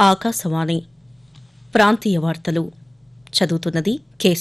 ఆకాశవాణి ప్రాంతీయ వార్తలు చదువుతున్నది కె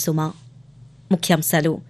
ముఖ్యాంశాలు.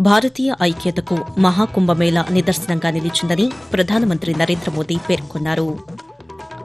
భారతీయ ఐక్యతకు మహాకుంభమేళ నిదర్శనంగా నిలిచిందని ప్రధానమంత్రి నరేంద్ర మోదీ పేర్కొన్నారు.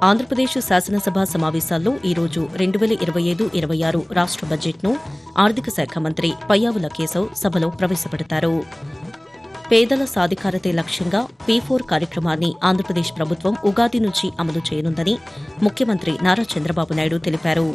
ఆంధ్రప్రదేశ్ శాసనసభ సమావేశాల్లో ఈరోజు రెండు వేల ఇరవై ఐదు ఇరవై ఆరు రాష్ట బడ్జెట్ను ఆర్థిక శాఖ మంత్రి పయ్యావుల కేశవ్ సభలో ప్రవేశపెడతారు. పేదల సాధికారతే లక్ష్యంగా పీ ఫోర్ కార్యక్రమాన్ని ఆంధ్రప్రదేశ్ ప్రభుత్వం ఉగాది నుంచి అమలు చేయనుందని ముఖ్యమంత్రి నారా చంద్రబాబు నాయుడు తెలిపారు.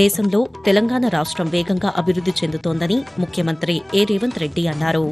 దేశంలో తెలంగాణ రాష్ట్రం వేగంగా అభివృద్ది చెందుతోందని ముఖ్యమంత్రి ఏ రేవంత్ రెడ్డి అన్నారు.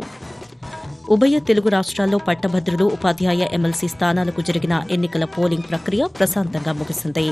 ఉభయ తెలుగు రాష్ట్రాల్లో పట్టభద్రులు ఉపాధ్యాయ ఎమ్మెల్సీ స్థానాలకు జరిగిన ఎన్నికల పోలింగ్ ప్రక్రియ ప్రశాంతంగా ముగిసింది.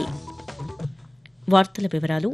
వార్తల వివరాలు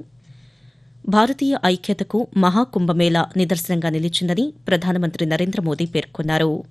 భారతీయ ఐక్యతకు మహాకుంభమేళా నిదర్శనంగా నిలిచిందని ప్రధానమంత్రి నరేంద్ర మోదీ పేర్కొన్నారు.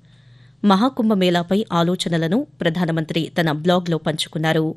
మహాకుంభమేళాపై ఆలోచనలను ప్రధానమంత్రి తన బ్లాగ్లో పంచుకున్నారు.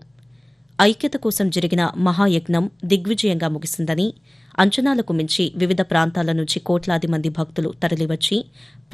ఐక్యత కోసం జరిగిన మహాయజ్ఞం దిగ్విజయంగా ముగిసిందని అంచనాలకు మించి వివిధ ప్రాంతాల నుంచి కోట్లాది మంది భక్తులు తరలివచ్చి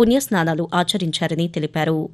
పుణ్యస్నానాలు ఆచరించారని తెలిపారు.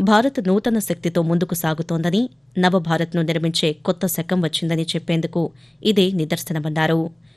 భారత్ నూతన శక్తితో ముందుకు సాగుతోందని నవభారత్ను నిర్మించే కొత్త శకం వచ్చిందని చెప్పేందుకు ఇదే నిదర్శనమన్నారు.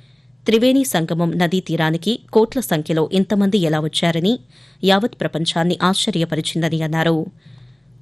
త్రివేణి సంగమం నదీ తీరానికి కోట్ల సంఖ్యలో ఇంతమంది ఎలా వచ్చారని యావత్ ప్రపంచాన్ని ఆశ్చర్యపరిచిందని అన్నారు.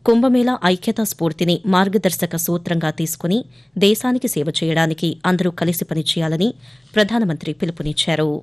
కుంభమేళా ఐక్యతా స్ఫూర్తిని మార్గదర్శక సూత్రంగా తీసుకుని దేశానికి సేవ చేయడానికి అందరూ కలిసి పనిచేయాలని ప్రధానమంత్రి పిలుపునిచ్చారు.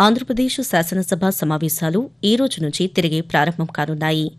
ఆంధ్రప్రదేశ్ శాసనసభ సమావేశాలు ఈ రోజు నుంచి తిరిగి ప్రారంభం కానున్నాయి.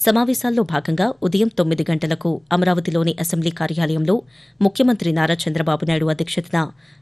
సమావేశాల్లో భాగంగా ఉదయం తొమ్మిది గంటలకు అమరావతిలోని అసెంబ్లీ కార్యాలయంలో ముఖ్యమంత్రి నారా చంద్రబాబు నాయుడు అధ్యక్షతన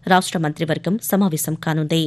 రాష్ట మంత్రివర్గం సమావేశం కానుంది.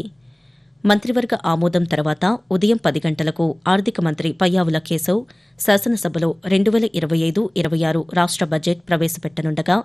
మంత్రివర్గ ఆమోదం తర్వాత ఉదయం పది గంటలకు ఆర్థిక మంత్రి పయ్యావుల కేశవ్ శాసనసభలో రెండు వేల ఇరవై ఐదు ఇరవై ఆరు రాష్ట బడ్జెట్ ప్రవేశపెట్టనుండగా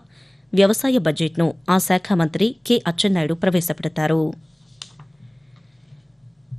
వ్యవసాయ బడ్జెట్ను ఆ శాఖ మంత్రి కె. అచ్చెన్నాయుడు ప్రవేశపెడతారు.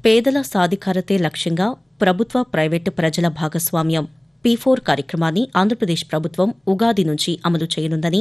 పేదల సాధికారతే లక్ష్యంగా ప్రభుత్వ ప్రైవేటు ప్రజల భాగస్వామ్యం పీ ఫోర్ కార్యక్రమాన్ని ఆంధ్రప్రదేశ్ ప్రభుత్వం ఉగాది నుంచి అమలు చేయనుందని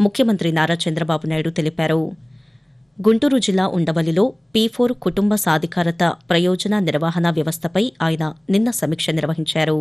ముఖ్యమంత్రి నారా చంద్రబాబు నాయుడు తెలిపారు. గుంటూరు జిల్లా ఉండవల్లిలో పీ ఫోర్ కుటుంబ సాధికారత ప్రయోజన నిర్వహణ వ్యవస్థపై ఆయన నిన్న సమీక్ష నిర్వహించారు.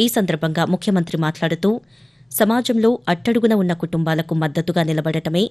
ఈ సందర్భంగా ముఖ్యమంత్రి మాట్లాడుతూ సమాజంలో అట్టడుగున ఉన్న కుటుంబాలకు మద్దతుగా నిలబడటమే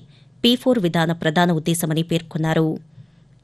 పీ ఫోర్ విధాన ప్రధాన ఉద్దేశమని పేర్కొన్నారు.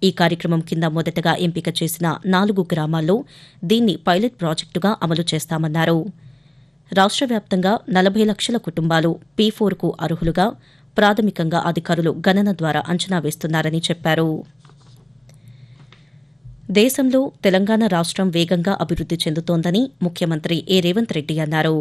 ఈ కార్యక్రమం కింద మొదటగా ఎంపిక చేసిన నాలుగు గ్రామాల్లో దీన్ని పైలట్ ప్రాజెక్టుగా అమలు చేస్తామన్నారు. రాష్ట్ర వ్యాప్తంగా నలభై లక్షల కుటుంబాలు పీ ఫోర్కు అర్హులుగా ప్రాథమికంగా అధికారులు గణన ద్వారా అంచనా వేస్తున్నారని చెప్పారు. దేశంలో తెలంగాణ రాష్ట్రం వేగంగా అభివృద్ది చెందుతోందని ముఖ్యమంత్రి ఏ రేవంత్ రెడ్డి అన్నారు.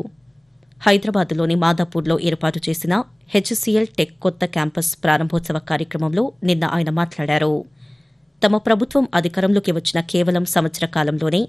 హైదరాబాద్లోని మాదాపూర్లో ఏర్పాటు చేసిన హెచ్సీఎల్ టెక్ కొత్త క్యాంపస్ ప్రారంభోత్సవ కార్యక్రమంలో నిన్న ఆయన మాట్లాడారు. తమ ప్రభుత్వం అధికారంలోకి వచ్చిన కేవలం సంవత్సర కాలంలోనే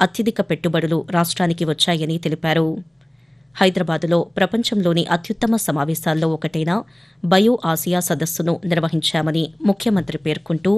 అత్యధిక పెట్టుబడులు రాష్ట్రానికి వచ్చాయని తెలిపారు. హైదరాబాద్లో ప్రపంచంలోని అత్యుత్తమ సమావేశాల్లో ఒకటైన బయో ఆసియా సదస్సును నిర్వహించామని ముఖ్యమంత్రి పేర్కొంటూ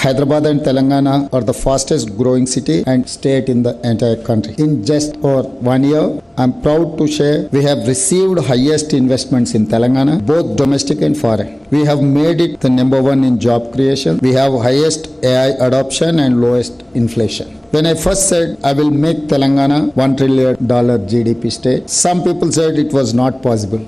Hyderabad and Telangana are the fastest growing city and state in the entire country. In just over one year, I'm proud to share we have received highest investments in Telangana, both domestic and foreign. We have made it the number one in job creation. We have highest AI adoption and lowest inflation. When I first said I will make Telangana one trillion dollar GDP state, some people said it was not possible.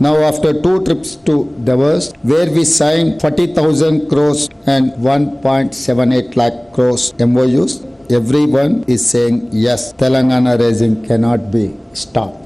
Now after two trips to Davos, where we signed 40,000 crores and 1.78 lakh crores MOUs, everyone is saying yes, Telangana raising cannot be stopped.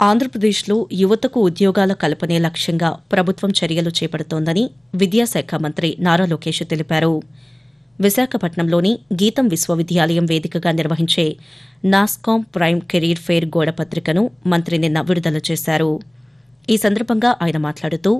ఆంధ్రప్రదేశ్లో యువతకు ఉద్యోగాల కల్పనే లక్ష్యంగా ప్రభుత్వం చర్యలు చేపడుతోందని విద్యాశాఖ మంత్రి నారా లోకేష్ తెలిపారు విశాఖపట్నంలోని గీతం విశ్వవిద్యాలయం వేదికగా నిర్వహించే నాస్కామ్ ప్రైమ్ కెరీర్ ఫెయిర్ గోడ పత్రికను మంత్రి నిన్న విడుదల చేశారు. ఈ సందర్భంగా ఆయన మాట్లాడుతూ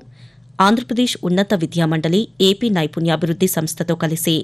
ఆంధ్రప్రదేశ్ ఉన్నత విద్యామండలి ఏపీ నైపుణ్యాభివృద్ది సంస్థతో కలిసి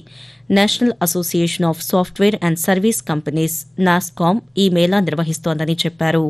national association of software and service companies NASSCOM ఈ మేళా నిర్వహిస్తోందని చెప్పారు.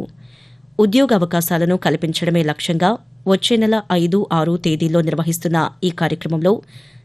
ఉద్యోగ అవకాశాలను కల్పించడమే లక్ష్యంగా వచ్చే నెల ఐదు ఆరు తేదీల్లో నిర్వహిస్తున్న ఈ కార్యక్రమంలో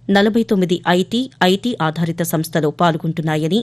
నలభై తొమ్మిది ఐటీ ఐటీ ఆధారిత సంస్థలు పాల్గొంటున్నాయని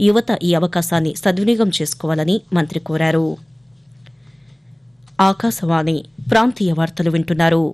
యువత ఈ అవకాశాన్ని సద్వినియోగం చేసుకోవాలని మంత్రి కోరారు. ఆకాశవాణి ప్రాంతీయ వార్తలు వింటున్నారు.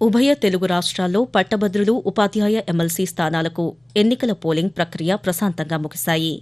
ఉభయ తెలుగు రాష్ట్రాల్లో పట్టభద్రులు ఉపాధ్యాయ ఎమ్మెల్సీ స్థానాలకు ఎన్నికల పోలింగ్ ప్రక్రియ ప్రశాంతంగా ముగిశాయి.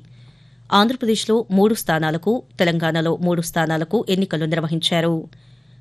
ఆంధ్రప్రదేశ్లో మూడు స్థానాలకు తెలంగాణలో మూడు స్థానాలకు ఎన్నికలు నిర్వహించారు.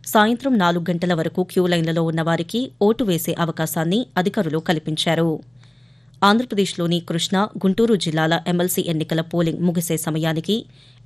సాయంత్రం నాలుగు గంటల వరకు క్యూ లైన్లలో ఉన్న వారికి ఓటు వేసే అవకాశాన్ని అధికారులు కల్పించారు. ఆంధ్రప్రదేశ్లోని కృష్ణా గుంటూరు జిల్లాల ఎమ్మెల్సీ ఎన్నికల పోలింగ్ ముగిసే సమయానికి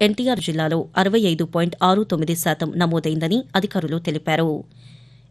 ఎన్టీఆర్ జిల్లాలో అరవై ఐదు పాయింట్ ఆరు తొమ్మిది శాతం నమోదైందని అధికారులు తెలిపారు.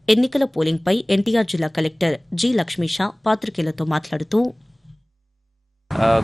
ఎన్నికల పోలింగ్పై ఎన్టీఆర్ జిల్లా కలెక్టర్ జి లక్ష్మీషా పాత్రికేయులతో మాట్లాడుతూ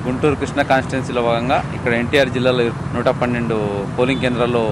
గుంటూరు కృష్ణ కాన్స్టిట్యున్సీలో భాగంగా ఇక్కడ ఎన్టీఆర్ జిల్లాలో నూట పన్నెండు పోలింగ్ కేంద్రాల్లో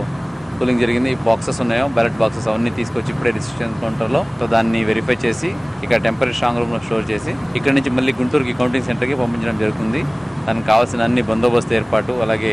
పోలింగ్ జరిగింది. ఈ బాక్సెస్ ఉన్నాయో బ్యాలెట్ బాక్సెస్ అవన్నీ తీసుకొచ్చి ఇప్పుడే రిజిస్ట్రేషన్ కౌంటర్లో సో దాన్ని వెరిఫై చేసి ఇక్కడ టెంపరీ స్ట్రాంగ్ రూమ్లో స్టోర్ చేసి ఇక్కడ నుంచి మళ్ళీ గుంటూరుకి కౌంటింగ్ సెంటర్కి పంపించడం జరుగుతుంది. దానికి కావాల్సిన అన్ని బందోబస్తు ఏర్పాటు అలాగే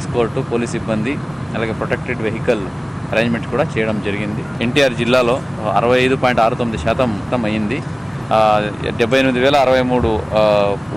ఎస్కోర్టు పోలీస్ సిబ్బంది అలాగే ప్రొటెక్టెడ్ వెహికల్ అరేంజ్మెంట్ కూడా చేయడం జరిగింది. ఎన్టీఆర్ జిల్లాలో అరవై ఐదు పాయింట్ ఆరు తొమ్మిది శాతం మొత్తం అయ్యింది. డెబ్బై ఎనిమిది వేల అరవై మూడు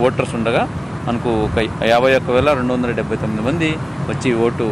ఓటర్స్ ఉండగా మనకు ఒక యాభై ఒక్క వేల రెండు వందల డెబ్బై తొమ్మిది మంది వచ్చి ఓటు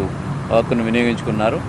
హక్కును వినియోగించుకున్నారు.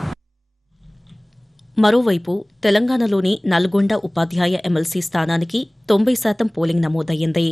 మరోవైపు తెలంగాణలోని నల్గొండ ఉపాధ్యాయ ఎమ్మెల్సీ స్థానానికి తొంభై శాతం పోలింగ్ నమోదయ్యింది.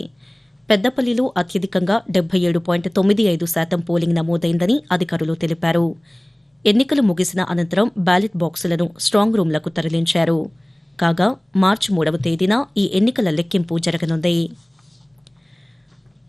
పెద్దపల్లిలో అత్యధికంగా డెబ్బై ఏడు పాయింట్ తొమ్మిది ఐదు శాతం పోలింగ్ నమోదైందని అధికారులు తెలిపారు. ఎన్నికలు ముగిసిన అనంతరం బ్యాలెట్ బాక్సులను స్ట్రాంగ్ రూంలకు తరలించారు. కాగా మార్చి మూడవ తేదీన ఈ ఎన్నికల లెక్కింపు జరగనుంది.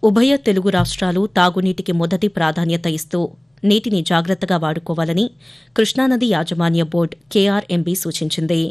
ఉభయ తెలుగు రాష్ట్రాలు తాగునీటికి మొదటి ప్రాధాన్యత ఇస్తూ నీటిని జాగ్రత్తగా వాడుకోవాలని కృష్ణానది యాజమాన్య బోర్డు కేఆర్ఎంబీ సూచించింది.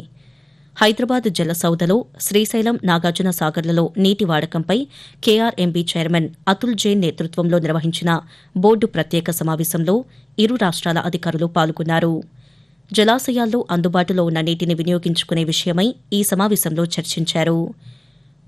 హైదరాబాద్ జలసౌదలో శ్రీశైలం నాగార్జున సాగర్లలో నీటి వాడకంపై కేఆర్ఎంబీ చైర్మన్ అతుల్ జైన్ నేతృత్వంలో నిర్వహించిన బోర్డు ప్రత్యేక సమావేశంలో ఇరు రాష్ట్రాల అధికారులు పాల్గొన్నారు. జలాశయాల్లో అందుబాటులో ఉన్న నీటిని వినియోగించుకునే విషయమై ఈ సమావేశంలో చర్చించారు.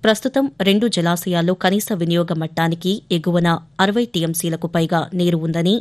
ప్రస్తుతం రెండు జలాశయాల్లో కనీస వినియోగ మట్టానికి ఎగువన అరవై టీఎంసీలకు పైగా నీరు ఉందని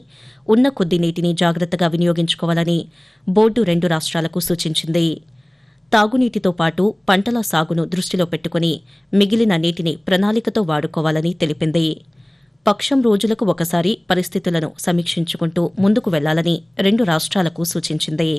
ఉన్న కొద్ది నీటిని జాగ్రత్తగా వినియోగించుకోవాలని బోర్డు రెండు రాష్ట్రాలకు సూచించింది. తాగునీటితో పాటు పంటల సాగును దృష్టిలో పెట్టుకుని మిగిలిన నీటిని ప్రణాళికతో వాడుకోవాలని తెలిపింది. పక్షం రోజులకు ఒకసారి పరిస్థితులను సమీక్షించుకుంటూ ముందుకు వెళ్ళాలని రెండు రాష్ట్రాలకు సూచించింది.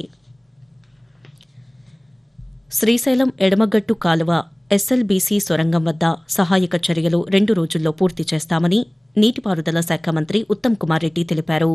శ్రీశైలం ఎడమగట్టు కాలువ ఎస్ఎల్బీసీ సొరంగం వద్ద సహాయక చర్యలు రెండు రోజుల్లో పూర్తి చేస్తామని నీటిపారుదల శాఖ మంత్రి ఉత్తమ్ కుమార్ రెడ్డి తెలిపారు.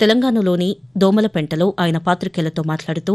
తెలంగాణలోని దోమలపెంటలో ఆయన పాత్రికేయులతో మాట్లాడుతూ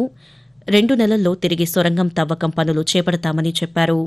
రెండు నెలల్లో తిరిగి సొరంగం తవ్వకం పనులు చేపడతామని చెప్పారు.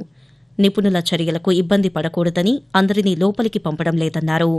నిపుణుల చర్యలకు ఇబ్బంది పడకూడదని అందరినీ లోపలికి పంపడం లేదన్నారు.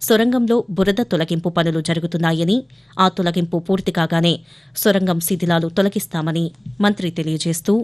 సొరంగంలో బురద తొలగింపు పనులు జరుగుతున్నాయని ఆ తొలగింపు పూర్తి కాగానే సొరంగం శిథిలాలు తొలగిస్తామని మంత్రి తెలియజేస్తూ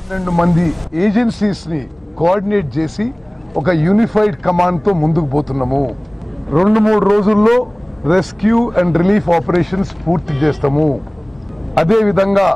పన్నెండు మంది ఏజెన్సీస్ని కోఆర్డినేట్ చేసి ఒక యూనిఫైడ్ కమాండ్తో ముందుకు పోతున్నాము. రెండు మూడు రోజుల్లో రెస్క్యూ అండ్ రిలీఫ్ ఆపరేషన్స్ పూర్తి చేస్తాము. అదే విధంగా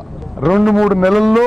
రెండు మూడు నెలల్లో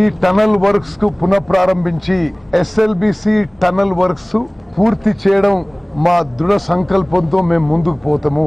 ఈ టనల్ వర్క్స్కు పునఃప్రారంభించి ఎస్ఎల్బిసి టనల్ వర్క్స్ పూర్తి చేయడం మా దృఢ సంకల్పంతో మేము ముందుకు పోతాము.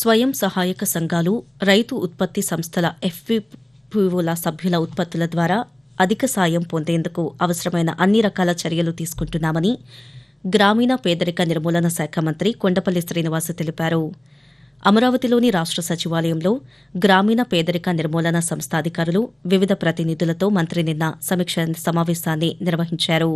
స్వయం సహాయక సంఘాలు రైతు ఉత్పత్తి సంస్థల ఎఫ్పిఓల సభ్యుల ఉత్పత్తుల ద్వారా అధిక సాయం పొందేందుకు అవసరమైన అన్ని రకాల చర్యలు తీసుకుంటున్నామని గ్రామీణ పేదరిక నిర్మూలన శాఖ మంత్రి కొండపల్లి శ్రీనివాస్ తెలిపారు. అమరావతిలోని రాష్ట్ర సచివాలయంలో గ్రామీణ పేదరిక నిర్మూలన సంస్థ అధికారులు వివిధ ప్రతినిధులతో మంత్రి నిన్న సమీక్ష సమావేశాన్ని నిర్వహించారు.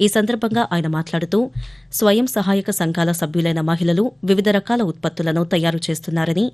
ఈ సందర్భంగా ఆయన మాట్లాడుతూ స్వయం సహాయక సంఘాల సభ్యులైన మహిళలు వివిధ రకాల ఉత్పత్తులను తయారు చేస్తున్నారని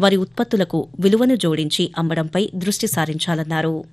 వారి ఉత్పత్తులకు విలువను జోడించి అమ్మడంపై దృష్టి సారించాలన్నారు.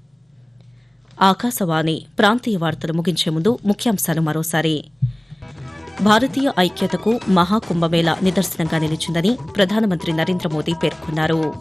ఆకాశవాణి ప్రాంతీయ వార్తలు ముగించే ముందు ముఖ్యాంశాలు మరోసారి. భారతీయ ఐక్యతకు మహాకుంభమేళ నిదర్శనంగా నిలిచిందని ప్రధానమంత్రి నరేంద్ర మోదీ పేర్కొన్నారు.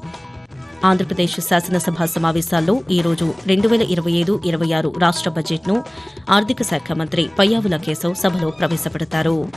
ఆంధ్రప్రదేశ్ శాసనసభ సమావేశాల్లో ఈ రోజు రెండు వేల ఇరవై ఐదు ఇరవై ఆరు రాష్ట్ర బడ్జెట్ను ఆర్థిక శాఖ మంత్రి పయ్యావుల కేశవ్ సభలో ప్రవేశపెడతారు.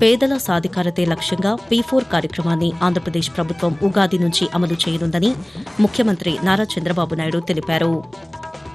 పేదల సాధికారతే లక్ష్యంగా పీ ఫోర్ కార్యక్రమాన్ని ఆంధ్రప్రదేశ్ ప్రభుత్వం ఉగాది నుంచి అమలు చేయనుందని ముఖ్యమంత్రి నారా చంద్రబాబు నాయుడు తెలిపారు.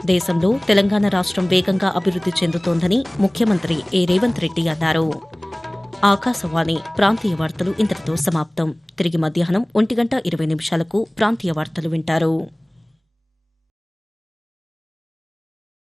దేశంలో తెలంగాణ రాష్ట్రం వేగంగా అభివృద్ది చెందుతోందని ముఖ్యమంత్రి ఏ రేవంత్ రెడ్డి అన్నారు. ఆకాశవాణి ప్రాంతీయ వార్తలు ఇంతటితో సమాప్తం. తిరిగి మధ్యాహ్నం ఒంటి గంట ఇరవై నిమిషాలకు ప్రాంతీయ వార్తలు వింటారు.